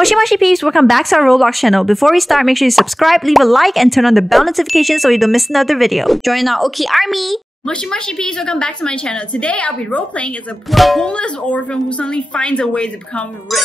Moshi Moshi peeps, welcome back to our Roblox channel. Before we start, make sure you subscribe, leave a like, and turn on the bell notification so you don't miss another video. Join our Okeh army! Moshi Moshi peeps, welcome back to my channel. Today I'll be role-playing as a poor homeless orphan who suddenly finds a way to become rich.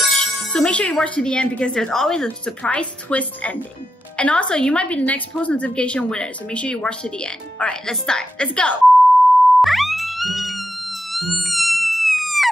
So make sure you watch to the end because there's always a surprise twist ending. And also, you might be the next post notification winner, so make sure you watch to the end. Alright, let's start. Let's go! Ah!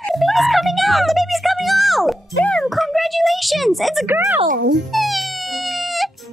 The baby's coming out! The baby's coming out! Damn, congratulations! It's a girl!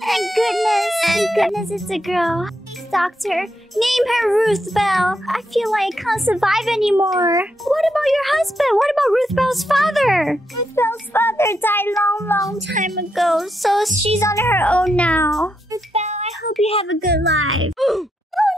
Thank goodness! Thank goodness it's a girl. Doctor, name her Ruth Bell. I feel like I can't survive anymore. What about your husband? What about Ruth Bell's father? Ruth Bell's father died long, long time ago, so she's on her own now. Ruth Bell, I hope you have a good life. oh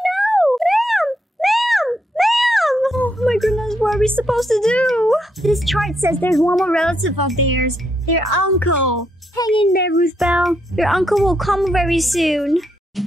no! Ma'am! Ma'am! Ma'am! Oh my goodness, what are we supposed to do? This chart says there's one more relative of theirs. Their uncle. Hang in there, Ruth Bell. Your uncle will come very soon. Hello,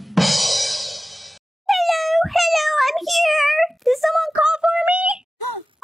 hello, I'm here. Did someone call for me?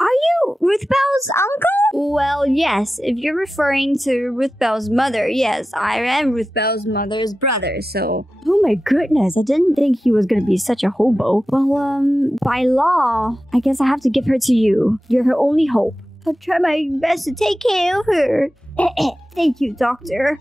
Are you Ruth Bell's uncle? Well, yes. If you're referring to Ruth Bell's mother, yes, I am Ruth Bell's mother's brother. So, oh my goodness, I didn't think he was gonna be such a hobo. Well, um, by law, I guess I have to give her to you. You're her only hope. I'll try my best to take care of her. Thank you, doctor.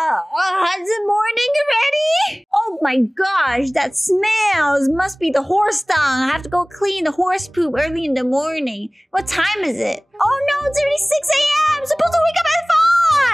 Uh, is it morning already? Oh my gosh, that smells. Must be the horse dung. I have to go clean the horse poop early in the morning. What time is it? Oh no, it's already 6 a.m. I'm supposed to wake up at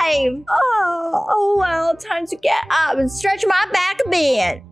5. Oh, oh well, time to get up and stretch my back a bit.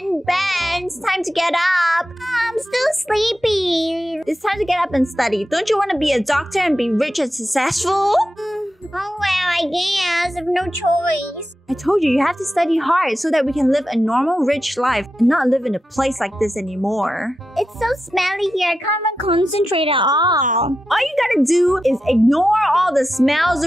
Ben, Ben, it's time to get up. I'm still sleepy. It's time to get up and study. Don't you want to be a doctor and be rich and successful? Mm, oh well, I guess. I've no choice. I told you, you have to study hard so that we can live a normal, rich life and not live in a place like this anymore. It's so smelly here. I can't even concentrate at all. All you gotta do is ignore all the smells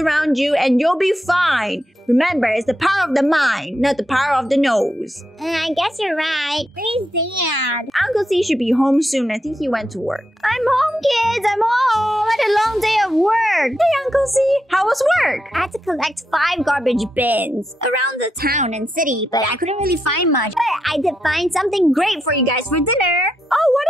around you and you'll be fine. Remember, it's the power of the mind, not the power of the nose. Uh, I guess you're right. Where's Dad? Uncle C should be home soon. I think he went to work. I'm home, kids. I'm home. What a long day of work. Hey, Uncle C. How was work? I had to collect five garbage bins around the town and city, but I couldn't really find much. But I did find something great for you guys for dinner. Oh, what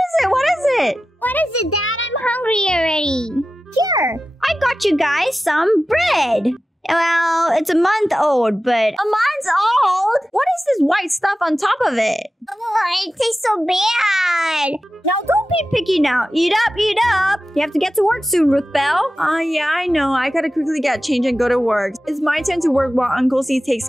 is it? What is it? What is it, Dad? I'm hungry already. Here, I got you guys some bread. Well, it's a month old, but a month old? What is this white stuff on top of it? Oh, it tastes so bad. Now, don't be picky now. Eat up, eat up. You have to get to work soon, Ruth Bell. Uh, yeah, I know. I gotta quickly get changed and go to work. It's my turn to work while Uncle C takes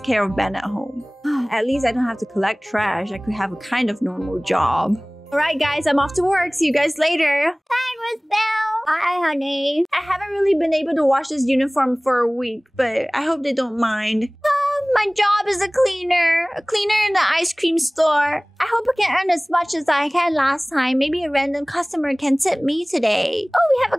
care of Ben at home. At least I don't have to collect trash. I could have a kind of normal job. Alright guys, I'm off to work. See you guys later. Bye, Ruth Bell. Bye, honey. I haven't really been able to wash this uniform for a week, but I hope they don't mind. Oh, my job is a cleaner. A cleaner in the ice cream store. I hope I can earn as much as I had last time. Maybe a random customer can tip me today. Oh, we have a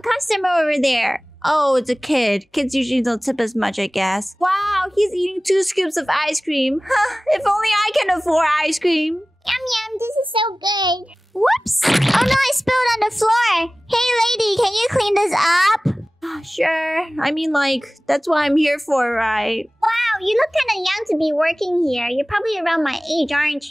customer over there. Oh, it's a kid. Kids usually don't tip as much, I guess. Wow, he's eating two scoops of ice cream. Huh, if only I can afford ice cream. Yum yum, this is so good. Whoops! Oh no, I spilled on the floor. Hey lady, can you clean this up? Sure. I mean, like, that's what I'm here for, right? Wow, you look kind of young to be working here. You're probably around my age, aren't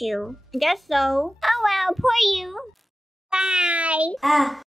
you? I guess so. Oh well, poor you. Bye. Ah.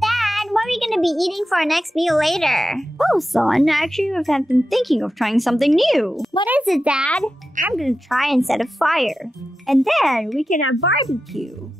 Dad, what are we gonna be eating for our next meal later? Oh, son, actually, I've been thinking of trying something new. What is it, Dad? I'm gonna try and set a fire. And then we can have barbecue.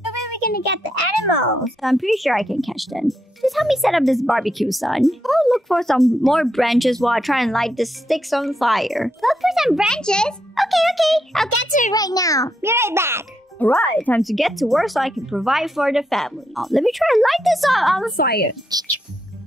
We gonna get the animals? I'm pretty sure I can catch them. Just help me set up this barbecue, son. I'll look for some more branches while I try and light the sticks on fire. Look for some branches? Okay, okay. I'll get to it right now. Be right back. Alright, time to get to work so I can provide for the family. Oh, let me try and light this on, on the fire.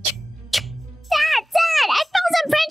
Dad, Dad, I found some branches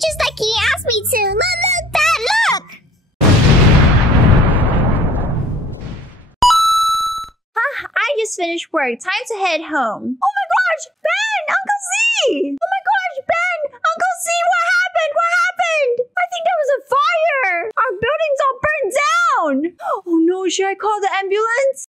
finished work. Time to head home. Oh my gosh, Ben! Uncle C! Oh my gosh, Ben! Uncle C, what happened? What happened? I think there was a fire! Our building's all burned down! Oh no, should I call the ambulance?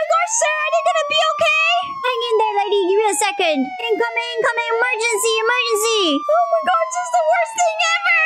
My gosh, sir, I didn't gonna be okay? Hang in there, lady. Give me a second. Incoming, incoming, emergency, emergency. Oh my god, this is the worst thing ever.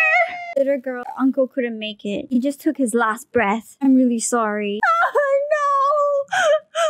Little girl, uncle couldn't make it. He just took his last breath. I'm really sorry. Oh no.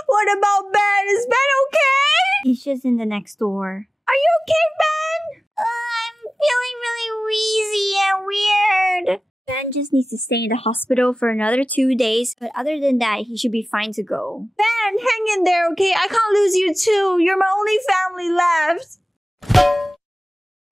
What about Ben? Is Ben okay? He's just in the next door. Are you okay, Ben? Uh, I'm feeling really wheezy and weird. Ben just needs to stay in the hospital for another two days, but other than that, he should be fine to go. Ben, hang in there, okay? I can't lose you too. You're my only family left.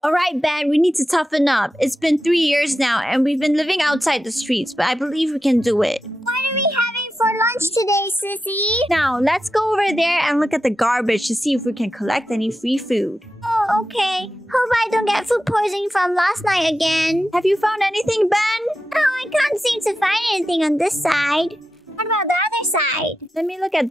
Alright, Ben, we need to toughen up. It's been three years now, and we've been living outside the streets, but I believe we can do it. What are we having for lunch today, Sissy? Now, let's go over there and look at the garbage to see if we can collect any free food. Oh, okay. Hope I don't get food poisoning from last night again. Have you found anything, Ben? Oh, I can't seem to find anything on this side. What about the other side? Let me look at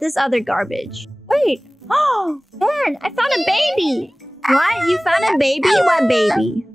this other garbage. Wait. Oh, Ben, I found a baby. What? You found a baby? What baby?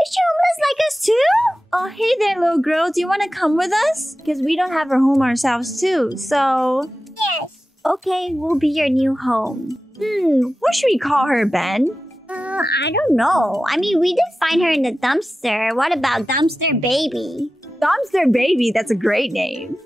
Is she homeless like us too? Oh, hey there, little girl. Do you want to come with us? Because we don't have a home ourselves, too. So. Yes. Okay, we'll be your new home. Hmm, what should we call her, Ben? Uh, I don't know. I mean, we did find her in the dumpster. What about Dumpster Baby? Dumpster Baby, that's a great name.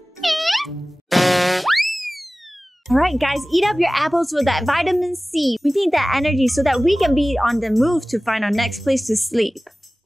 Alright guys, eat up your apples with that vitamin C. We need that energy so that we can be on the move to find our next place to sleep.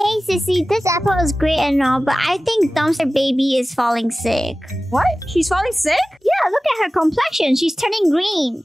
Hey Sissy, this apple is great and all, but I think Dumpster Baby is falling sick. What? She's falling sick? Yeah, look at her complexion. She's turning green.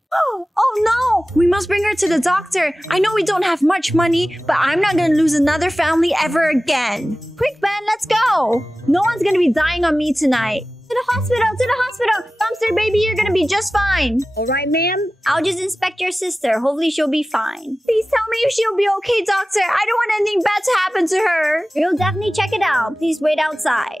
Oh, oh no! We must bring her to the doctor. I know we don't have much money, but I'm not gonna lose another family ever again. Quick, Ben, let's go! No one's gonna be dying on me tonight. To the hospital, to the hospital! Dumpster baby, you're gonna be just fine. Alright, ma'am. I'll just inspect your sister. Hopefully she'll be fine. Please tell me if she'll be okay, doctor. I don't want anything bad to happen to her. We'll definitely check it out. Please wait outside.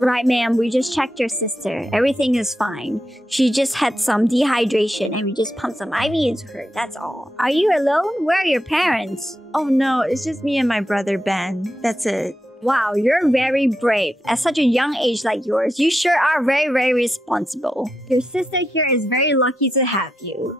Right, ma'am, we just checked your sister. Everything is fine. She just had some dehydration and we just pumped some IV into her. That's all. Are you alone? Where are your parents? Oh no, it's just me and my brother Ben. That's it. Wow, you're very brave. At such a young age like yours, you sure are very, very responsible. Your sister here is very lucky to have you.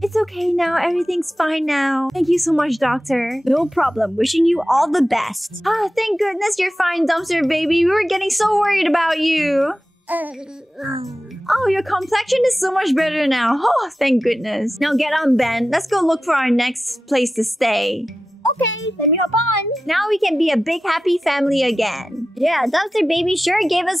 It's okay now. Everything's fine now. Thank you so much, doctor. No problem. Wishing you all the best. Ah, thank goodness you're fine, dumpster baby. We were getting so worried about you. Oh, your complexion is so much better now. Oh, thank goodness. Now get on, Ben. Let's go look for our next place to stay. Okay, let me hop on. Now we can be a big happy family again. Yeah, Dumpster Baby sure gave us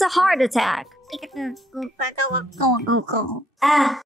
a heart attack. Ah.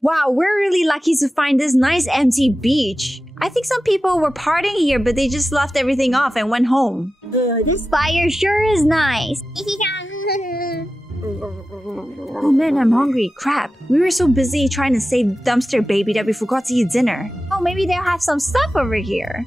Wow, we're really lucky to find this nice empty beach. I think some people were partying here, but they just left everything off and went home. Uh, this fire sure is nice. Oh man, I'm hungry. Crap. We were so busy trying to save Dumpster Baby that we forgot to eat dinner. Oh, maybe they'll have some stuff over here.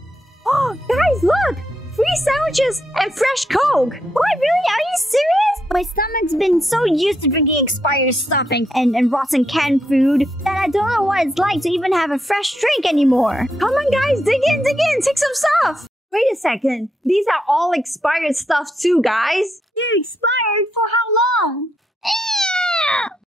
Oh, guys, look! Free sandwiches and fresh Coke! What, really? Are you serious? My stomach's been so used to drinking expired stuff and, and, and rotten canned food that I don't know what it's like to even have a fresh drink anymore. Come on, guys, dig in, dig in, take some stuff! Wait a second. These are all expired stuff too, guys. They're expired for how long?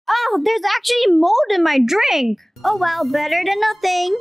Oh, there's actually mold in my drink. Oh well, better than nothing.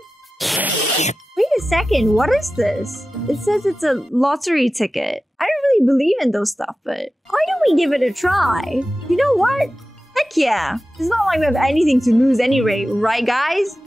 Wait a second, what is this? It says it's a lottery ticket. I don't really believe in those stuff, but why don't we give it a try? You know what? Heck yeah! It's not like we have anything to lose anyway, right guys?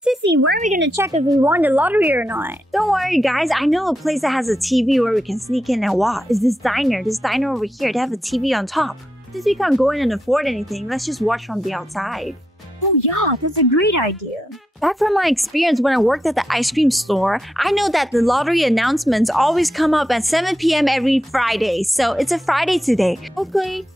Sissy, where are we gonna check if we won the lottery or not? Don't worry, guys. I know a place that has a TV where we can sneak in and watch. Is this diner? This diner over here. They have a TV on top. Since we can't go in and afford anything, let's just watch from the outside. Oh yeah, that's a great idea. Back from my experience when I worked at the ice cream store, I know that the lottery announcements always come up at 7 p.m. every Friday, so it's a Friday today. Okay,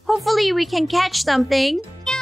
hopefully we can catch something. Yeah,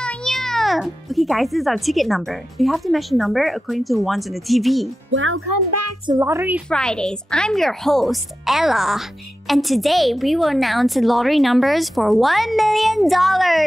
yeah. Okay guys, this is our ticket number. You have to match the number according to the ones on the TV. Welcome back to Lottery Fridays. I'm your host, Ella. And today we will announce the lottery numbers for $1 million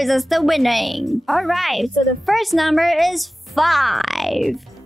as the winning. Alright, so the first number is 5.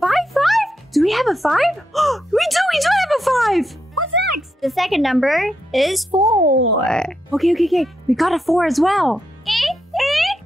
Five, five? Do we have a five? we do, we do have a five! What's next? The second number is four. Okay, okay, okay. We got a four as well.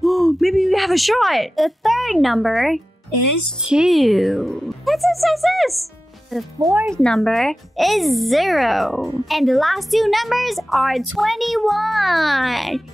Oh, maybe we have a shot. The third number is two. Yes, yes, yes. The fourth number is zero. And the last two numbers are 21.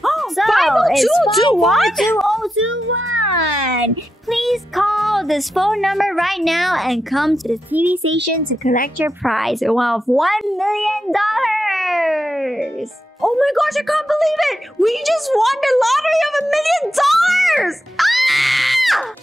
Oh, So five oh oh two two oh one. Please call this phone number right now and come to the TV station to collect your prize of $1 million. Oh my gosh, I can't believe it! We just won the lottery of a million dollars! Ah!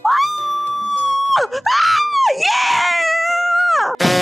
Ah! Ah! Yeah!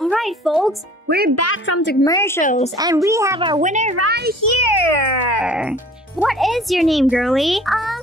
All right, folks, we're back from the commercials and we have our winner right here. What is your name, girlie? Uh,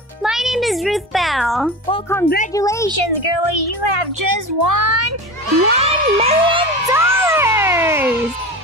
name is Ruth Bell. Well, congratulations, girlie. You have just won $1 million.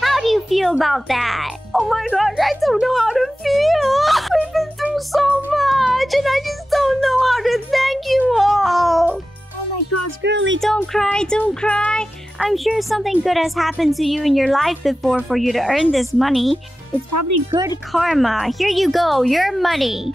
How do you feel about that? Oh my gosh, I don't know how to feel! We've been through so much and I just don't know how to thank you all! Oh my gosh, girlie, don't cry, don't cry. I'm sure something good has happened to you in your life before for you to earn this money. It's probably good karma. Here you go, your money.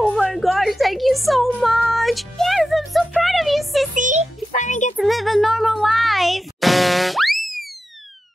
Oh my gosh, thank you so much! Yes, I'm so proud of you, sissy. You finally get to live a normal life.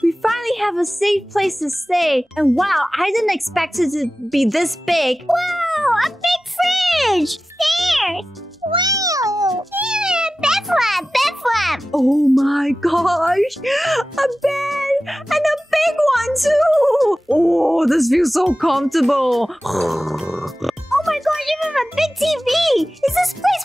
We finally have a safe place to stay, and wow, I didn't expect it to be this big. Wow, a big fridge. Stairs. Wow. Yeah, bed flap, bed flap. Oh my gosh! A bed and a big one too! Oh, this feels so comfortable. Oh my gosh, have a big TV. Is this place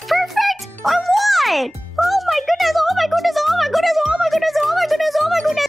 perfect or what? Oh my goodness, oh my goodness, oh my goodness, oh my goodness, oh my goodness, oh my goodness.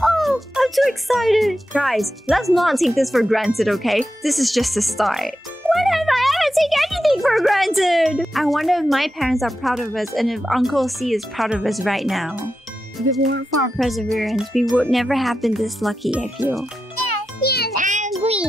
Oh, I'm too excited. Guys, let's not take this for granted, okay? This is just a start. When have I ever taken anything for granted? I wonder if my parents are proud of us and if Uncle C is proud of us right now. If it weren't for our perseverance, we would never have been this lucky, I feel. Yes, yes,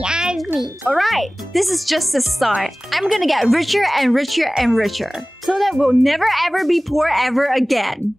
I agree, Alright, this is just the start. I'm gonna get richer and richer and richer so that we'll never ever be poor ever again.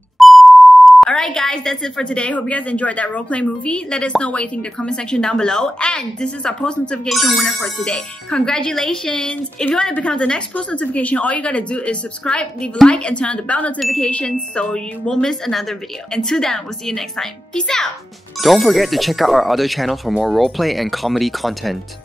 Alright guys, that's it for today. Hope you guys enjoyed that roleplay movie. Let us know what you think in the comment section down below. And this is our post notification winner for today. Congratulations! If you want to become the next post notification, all you gotta do is subscribe, leave a like, and turn on the bell notifications so you won't miss another video. Until then, we'll see you next time. Peace out! Don't forget to check out our other channels for more roleplay and comedy content.